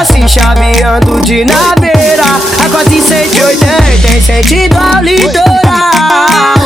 Assim, chameando de naveira A 480 em sentido ao litoral.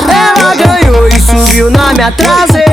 Ela ganhou e subiu na minha traseira.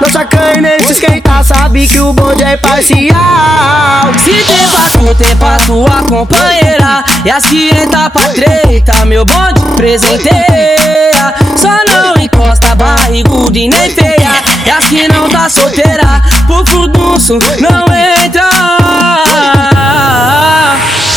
Não sacanha nem se esquentar, sabe que o bonde é parcial. Se tem pra tu, tem pra tua companheira. E as que entra pra treta, meu bonde presenteia. Só não encosta barriguda e nem feia. E as que não tá solteira, por furdunço não entra.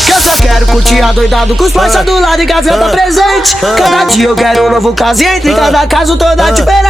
Que eu só quero curtir adoidado com os parça do lado e gaveta presente. Cada dia eu quero um novo caso e entre cada caso toda diferente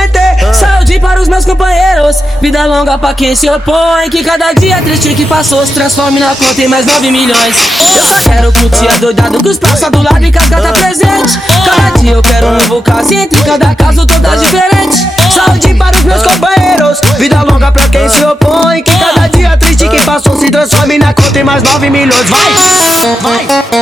vida longa pra quem se opõe. Que cada dia triste que passou se transforme na conta em mais 9 milhões. Eu só quero curtir adoidado com os praça do lado e cascata presente. Cada dia eu quero um novo caso entre cada caso toda diferente. Saúde para os meus companheiros Vida longa pra quem se opõe Que cada dia triste que passou se transforme na conta em mais 9 milhões! Vai! Vai!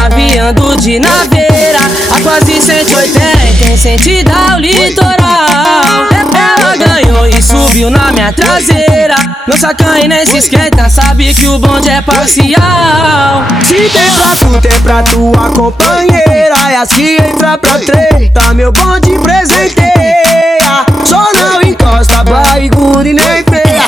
Chaveando de naveira A quase 180 em sentido ao litoral. Ela ganhou e subiu na minha traseira. Não sacanha nem se esquenta, sabe que o bonde é parcial. Se tem pra tu, tem pra tua companheira. E assim entra pra treta Meu bonde presenteia. Só não encosta barriguda e nem feia.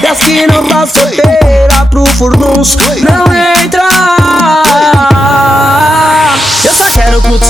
E as que não tá solteira Pro furdunço não entra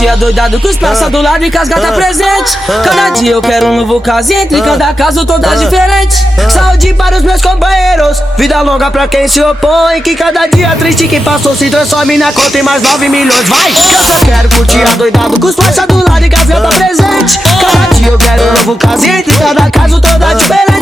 curtir adoidado com os praça do lado e com as gata presente. Cada dia eu quero um novo caso e entre cada caso toda diferente Saúde para os meus companheiros Vida longa pra quem se opõe Que cada dia triste que passou se transforme na conta em mais 9 milhões. Vai! Que eu só quero curtir adoidado com os parça do lado e gaveta presente. Cada dia eu quero um novo caso e entre cada caso toda diferente.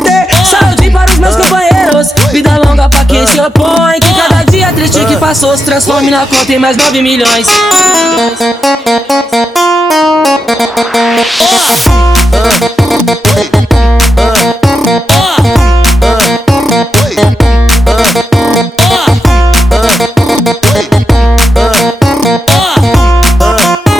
Saúde para os meus companheiros, vida longa pra quem se opõe. Que cada dia triste que passou se transforme na conta em mais 9 milhões. up. Uh.